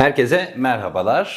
Herkese merhabalar.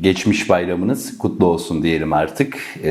Geçmiş bayramınız kutlu olsun diyelim artık. Ee,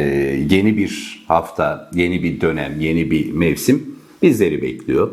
yeni bir hafta, yeni bir dönem, yeni bir mevsim bizleri bekliyor.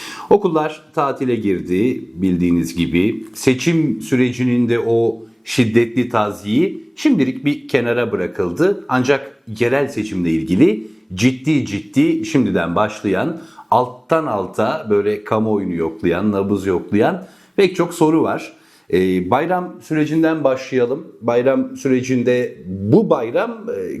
Okullar tatile girdi bildiğiniz gibi. Seçim sürecinin de o şiddetli taziyi şimdilik bir kenara bırakıldı. Ancak yerel seçimle ilgili ciddi ciddi şimdiden başlayan alttan alta böyle kamuoyunu yoklayan, nabız yoklayan pek çok soru var. Ee, bayram sürecinden başlayalım. Bayram sürecinde bu bayram e,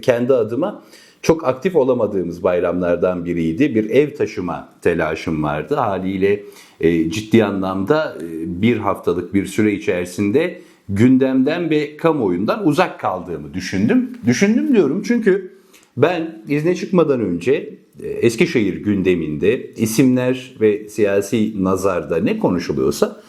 kendi adıma çok aktif olamadığımız bayramlardan biriydi. Bir ev taşıma telaşım vardı. Haliyle e, ciddi anlamda e, bir haftalık bir süre içerisinde gündemden ve kamuoyundan uzak kaldığımı düşündüm. Düşündüm diyorum çünkü ben izne çıkmadan önce e, Eskişehir gündeminde isimler ve siyasi nazarda ne konuşuluyorsa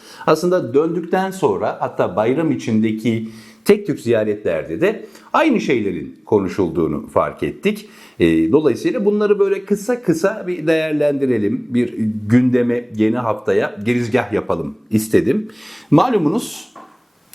aslında döndükten sonra hatta bayram içindeki tek tük ziyaretlerde de aynı şeylerin konuşulduğunu fark ettik. E, Dolayısıyla bunları böyle kısa kısa bir değerlendirelim. Bir gündeme yeni haftaya girizgah yapalım istedim. Malumunuz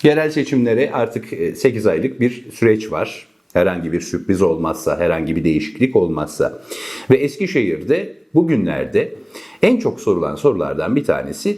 Yerel seçimlere artık 8 aylık bir süreç var. Herhangi bir sürpriz olmazsa, herhangi bir değişiklik olmazsa. Ve Eskişehir'de bugünlerde en çok sorulan sorulardan bir tanesi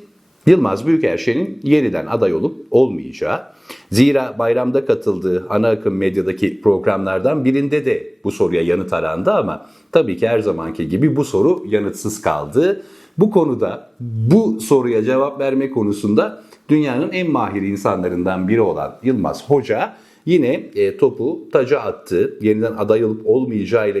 Yılmaz Büyükerşen'in yeniden aday olup olmayacağı. Zira bayramda katıldığı ana akım medyadaki programlardan birinde de bu soruya yanıt arandı ama tabii ki her zamanki gibi bu soru yanıtsız kaldı. Bu konuda bu soruya cevap verme konusunda dünyanın en mahir insanlarından biri olan Yılmaz Hoca yine e, topu taca attı. Yeniden aday olup olmayacağıyla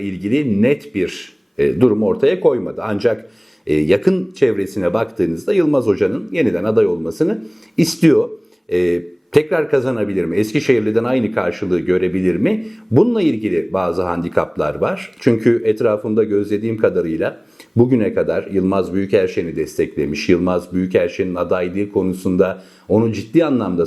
ilgili net bir e, durum ortaya koymadı. Ancak e, yakın çevresine baktığınızda Yılmaz Hoca'nın yeniden aday olmasını istiyor. E, tekrar kazanabilir mi? Eskişehirli'den aynı karşılığı görebilir mi? Bununla ilgili bazı handikaplar var. Çünkü etrafımda gözlediğim kadarıyla bugüne kadar Yılmaz Büyükerşen'i desteklemiş, Yılmaz Büyükerşen'in adaylığı konusunda onu ciddi anlamda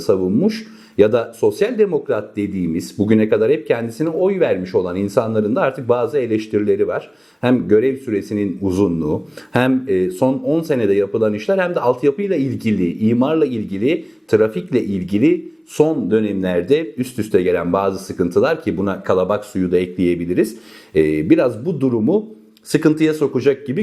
savunmuş ya da sosyal demokrat dediğimiz bugüne kadar hep kendisine oy vermiş olan insanların da artık bazı eleştirileri var. Hem görev süresinin uzunluğu hem e, son 10 senede yapılan işler hem de altyapıyla ilgili, imarla ilgili, trafikle ilgili son dönemlerde üst üste gelen bazı sıkıntılar ki buna kalabak suyu da ekleyebiliriz. E, Biraz bu durumu sıkıntıya sokacak gibi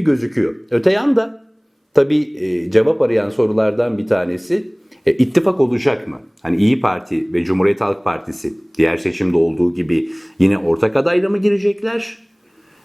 gözüküyor. Öte yanda tabii e, cevap arayan sorulardan bir tanesi e, ittifak olacak mı? Hani İyi Parti ve Cumhuriyet Halk Partisi diğer seçimde olduğu gibi yine ortak adayla mı girecekler?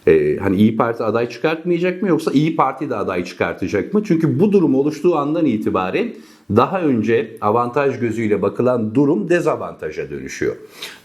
E, hani İyi Parti aday çıkartmayacak mı yoksa İyi Parti de aday çıkartacak mı? Çünkü bu durum oluştuğu andan itibaren daha önce avantaj gözüyle bakılan durum dezavantaja dönüşüyor.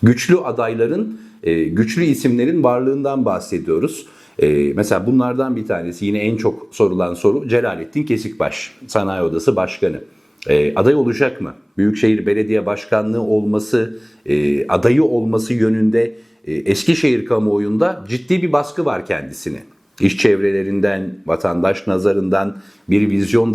Güçlü adayların, e, güçlü isimlerin varlığından bahsediyoruz. E, mesela bunlardan bir tanesi yine en çok sorulan soru Celalettin Kesikbaş, Sanayi Odası Başkanı. E, aday olacak mı? Büyükşehir Belediye Başkanlığı olması, e, adayı olması yönünde e, Eskişehir kamuoyunda ciddi bir baskı var kendisine. İş çevrelerinden, vatandaş nazarından bir vizyon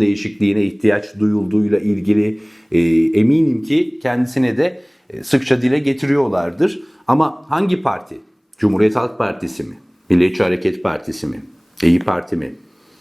değişikliğine ihtiyaç duyulduğuyla ilgili e, eminim ki kendisine de e, sıkça dile getiriyorlardır. Ama hangi parti? Cumhuriyet Halk Partisi mi? Milliyetçi Hareket Partisi mi? İyi Parti mi?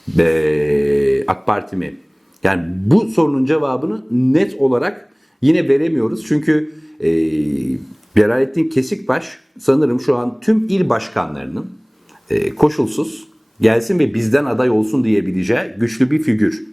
Be, AK Parti mi? Yani bu sorunun cevabını net olarak yine veremiyoruz. Çünkü e, Celalettin Kesikbaş sanırım şu an tüm il başkanlarının e, koşulsuz gelsin ve bizden aday olsun diyebileceği güçlü bir figür.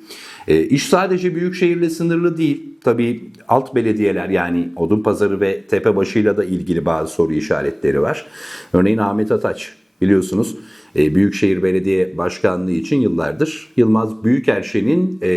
E, iş sadece Büyükşehir'le sınırlı değil. Tabii alt belediyeler yani Odunpazarı ve Tepebaşı'yla da ilgili bazı soru işaretleri var. Örneğin Ahmet Ataç biliyorsunuz e, Büyükşehir Belediye Başkanlığı için yıllardır Yılmaz Büyükerşen'in e,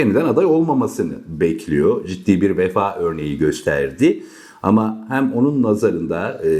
yeniden aday olmamasını bekliyor. Ciddi bir vefa örneği gösterdi. Ama hem onun nazarında e,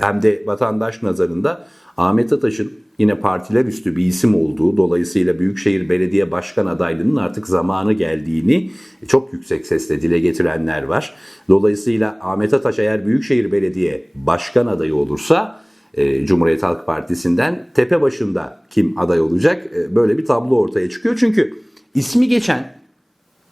hem de vatandaş nazarında Ahmet Ataş'ın yine partiler üstü bir isim olduğu dolayısıyla Büyükşehir Belediye Başkan adaylığının artık zamanı geldiğini çok yüksek sesle dile getirenler var. Dolayısıyla Ahmet Ataş eğer Büyükşehir Belediye Başkan adayı olursa e, Cumhuriyet Halk Partisi'nden tepe başında kim aday olacak e, böyle bir tablo ortaya çıkıyor. Çünkü ismi geçen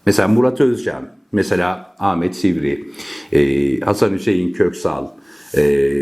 mesela Murat Özcan, mesela Ahmet Sivri, e, Hasan Hüseyin Köksal,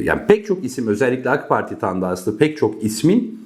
yani pek çok isim özellikle AK Parti tandaslı pek çok ismin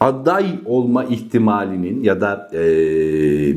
aday olma ihtimalinin ya da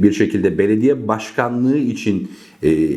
bir şekilde belediye başkanlığı için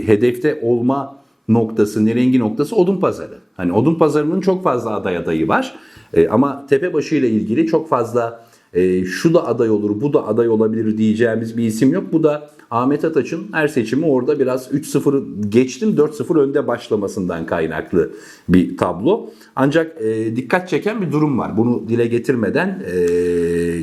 hedefte olma noktası, nerengi noktası odun pazarı. Hani odun pazarının çok fazla aday adayı var. E, ama Tepebaşı ile ilgili çok fazla e, şu da aday olur, bu da aday olabilir diyeceğimiz bir isim yok. Bu da Ahmet Ataç'ın her seçimi orada biraz 3-0 geçtim 4-0 önde başlamasından kaynaklı bir tablo. Ancak e, dikkat çeken bir durum var. Bunu dile getirmeden e,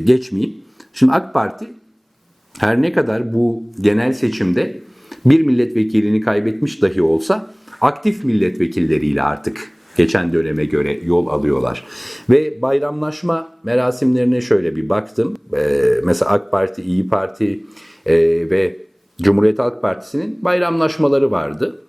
geçmeyeyim. Şimdi AK Parti her ne kadar bu genel seçimde bir milletvekilini kaybetmiş dahi olsa aktif milletvekilleriyle artık geçen döneme göre yol alıyorlar. Ve bayramlaşma merasimlerine şöyle bir baktım. Ee, mesela AK Parti, İyi Parti e, ve Cumhuriyet Halk Partisi'nin bayramlaşmaları vardı.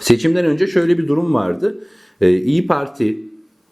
Seçimden önce şöyle bir durum vardı. Ee, İyi Parti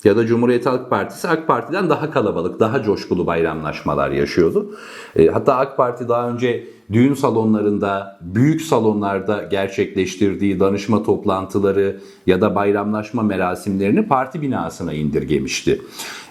ya da Cumhuriyet Halk Partisi AK Parti'den daha kalabalık, daha coşkulu bayramlaşmalar yaşıyordu. E, hatta AK Parti daha önce düğün salonlarında, büyük salonlarda gerçekleştirdiği danışma toplantıları ya da bayramlaşma merasimlerini parti binasına indirgemişti.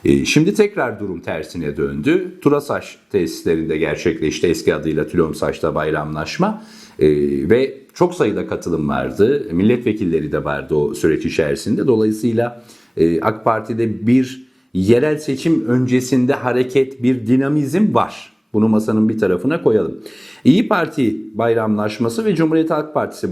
E, şimdi tekrar durum tersine döndü. Turasaç tesislerinde gerçekleşti eski adıyla Tülomsaç'ta bayramlaşma. E, ve çok sayıda katılım vardı. Milletvekilleri de vardı o süreç içerisinde. Dolayısıyla e, AK Parti'de bir yerel seçim öncesinde hareket, bir dinamizm var. Bunu masanın bir tarafına koyalım. İyi Parti bayramlaşması ve Cumhuriyet Halk Partisi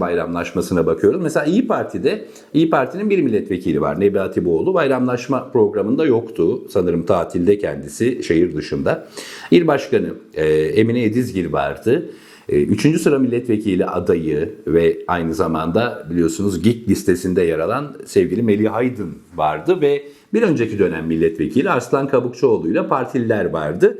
bayramlaşmasına bakıyoruz. Mesela İyi Parti'de İyi Parti'nin bir milletvekili var. Nebi Atiboğlu bayramlaşma programında yoktu. Sanırım tatilde kendisi şehir dışında. İl Başkanı e, Emine Edizgil vardı. E, Üçüncü sıra milletvekili adayı ve aynı zamanda biliyorsunuz GİK listesinde yer alan sevgili Melih Aydın vardı ve bir önceki dönem milletvekili Arslan Kabukçuoğlu ile partililer vardı.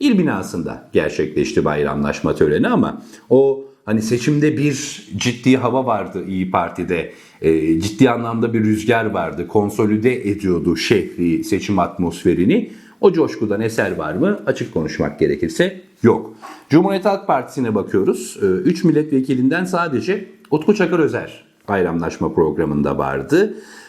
İl binasında gerçekleşti bayramlaşma töreni ama o hani seçimde bir ciddi hava vardı İyi Parti'de. E, ciddi anlamda bir rüzgar vardı. Konsolide ediyordu şehri, seçim atmosferini. O coşkudan eser var mı? Açık konuşmak gerekirse yok. Cumhuriyet Halk Partisi'ne bakıyoruz. 3 milletvekilinden sadece Utku Çakır Özer bayramlaşma programında vardı.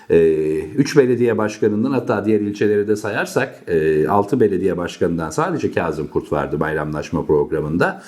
3 belediye başkanından hatta diğer ilçeleri de sayarsak 6 belediye başkanından sadece Kazım Kurt vardı bayramlaşma programında.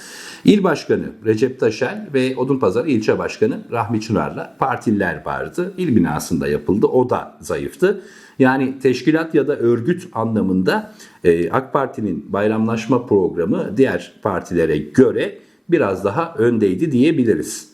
İl Başkanı Recep Taşel ve Odunpazarı İlçe Başkanı Rahmi Çınar'la partililer vardı. İl binasında yapıldı. O da zayıftı. Yani teşkilat ya da örgüt anlamında e, AK Parti'nin bayramlaşma programı diğer partilere göre biraz daha öndeydi diyebiliriz.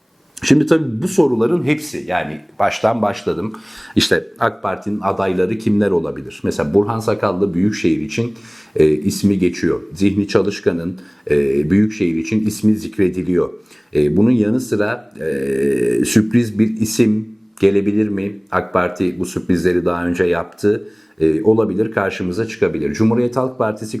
Şimdi tabii bu soruların hepsi yani baştan başladım. İşte AK Parti'nin adayları kimler olabilir? Mesela Burhan Sakallı Büyükşehir için e, ismi geçiyor. Zihni Çalışkan'ın e, Büyükşehir için ismi zikrediliyor. E, bunun yanı sıra e, sürpriz bir isim gelebilir mi? AK Parti bu sürprizleri daha önce yaptı. E, olabilir karşımıza çıkabilir. Cumhuriyet Halk Partisi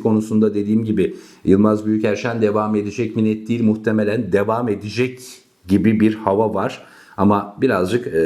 konusunda dediğim gibi Yılmaz Büyükerşen devam edecek mi net değil muhtemelen devam edecek gibi bir hava var. Ama birazcık e,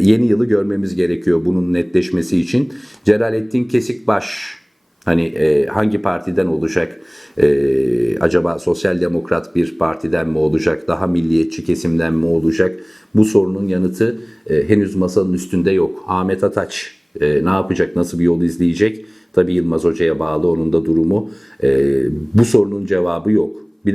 yeni yılı görmemiz gerekiyor bunun netleşmesi için. Celalettin Kesikbaş hani e, hangi partiden olacak? E, acaba sosyal demokrat bir partiden mi olacak? Daha milliyetçi kesimden mi olacak? Bu sorunun yanıtı e, henüz masanın üstünde yok. Ahmet Ataç e, ne yapacak? Nasıl bir yol izleyecek? Tabii Yılmaz Hoca'ya bağlı onun da durumu. E, bu sorunun cevabı yok. Bir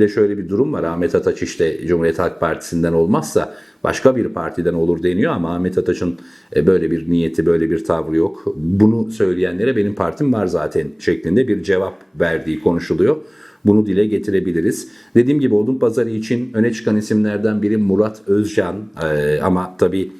de şöyle bir durum var. Ahmet Ataç işte Cumhuriyet Halk Partisi'nden olmazsa başka bir partiden olur deniyor ama Ahmet Ataç'ın e, böyle bir niyeti, böyle bir tavrı yok. Bunu söyleyenlere benim partim var zaten şeklinde bir cevap verdiği konuşuluyor. Bunu dile getirebiliriz. Dediğim gibi Odun Pazarı için öne çıkan isimlerden biri Murat Özcan. Ee, ama tabii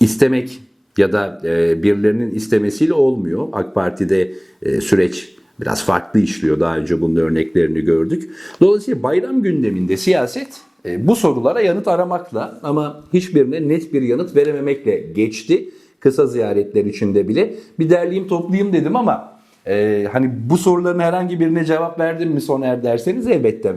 istemek ya da e, birilerinin istemesiyle olmuyor. AK Parti'de e, süreç biraz farklı işliyor. Daha önce bunun örneklerini gördük. Dolayısıyla bayram gündeminde siyaset e, bu sorulara yanıt aramakla ama hiçbirine net bir yanıt verememekle geçti. Kısa ziyaretler içinde bile. Bir derleyeyim toplayayım dedim ama ee, hani bu soruların herhangi birine cevap verdim mi Soner derseniz elbette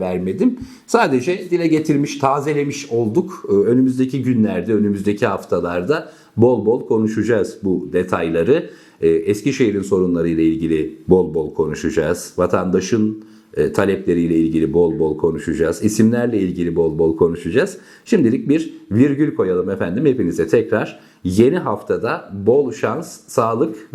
vermedim. Sadece dile getirmiş, tazelemiş olduk. Ee, önümüzdeki günlerde, önümüzdeki haftalarda bol bol konuşacağız bu detayları. Ee, Eskişehir'in sorunlarıyla ilgili bol bol konuşacağız. Vatandaşın e, talepleriyle ilgili bol bol konuşacağız. İsimlerle ilgili bol bol konuşacağız. Şimdilik bir virgül koyalım efendim. Hepinize tekrar yeni haftada bol şans, sağlık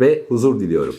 ve huzur diliyorum.